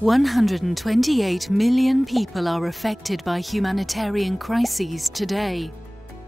128 million people are affected by humanitarian crises today.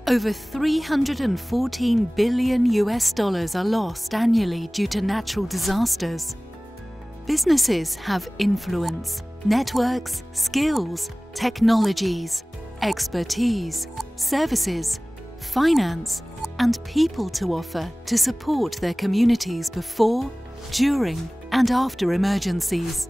Over 314 billion US dollars are lost annually due to natural disasters. Businesses have influence, networks, skills, technologies, expertise, services, finance, and people to offer to support their communities before, during, and after emergencies.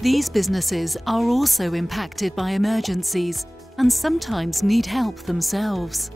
These businesses are also impacted by emergencies and sometimes need help themselves.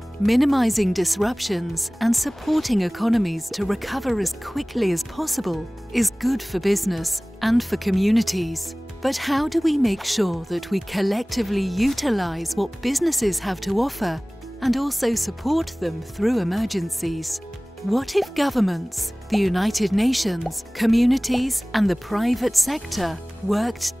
Minimizing disruptions and supporting economies to recover as quickly as possible is good for business and for communities. But how do we make sure that we collectively utilize what businesses have to offer and also support them through emergencies? What if governments, the United Nations, communities and the private sector worked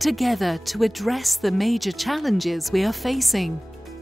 together to address the major challenges we are facing?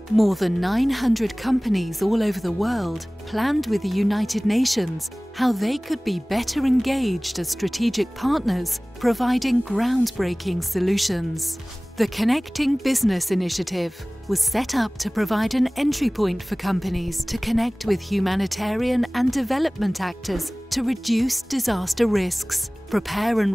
More than 900 companies all over the world planned with the United Nations how they could be better engaged as strategic partners, providing groundbreaking solutions. The Connecting Business Initiative was set up to provide an entry point for companies to connect with humanitarian and development actors to reduce disaster risks, prepare and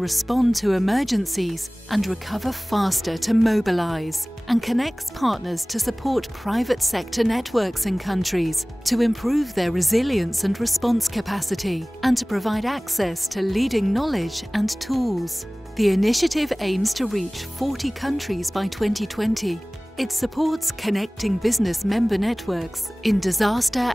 respond to emergencies, and recover faster to mobilize, and connects partners to support private sector networks in countries to improve their resilience and response capacity, and to provide access to leading knowledge and tools. The initiative aims to reach 40 countries by 2020. It supports connecting business member networks in disaster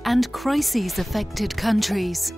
and crises affected countries.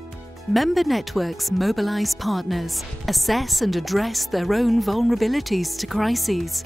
Member networks mobilize partners, assess and address their own vulnerabilities to crises,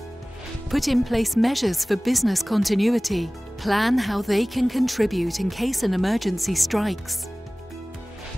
put in place measures for business continuity, plan how they can contribute in case an emergency strikes,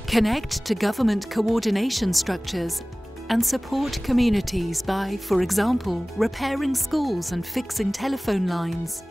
connect to government coordination structures and support communities by, for example, repairing schools and fixing telephone lines.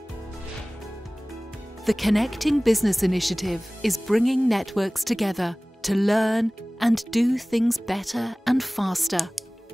The Connecting Business Initiative is bringing networks together to learn and do things better and faster,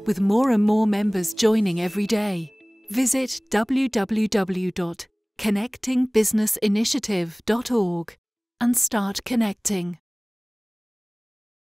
with more and more members joining every day. Visit www.connectingbusinessinitiative.org and start connecting.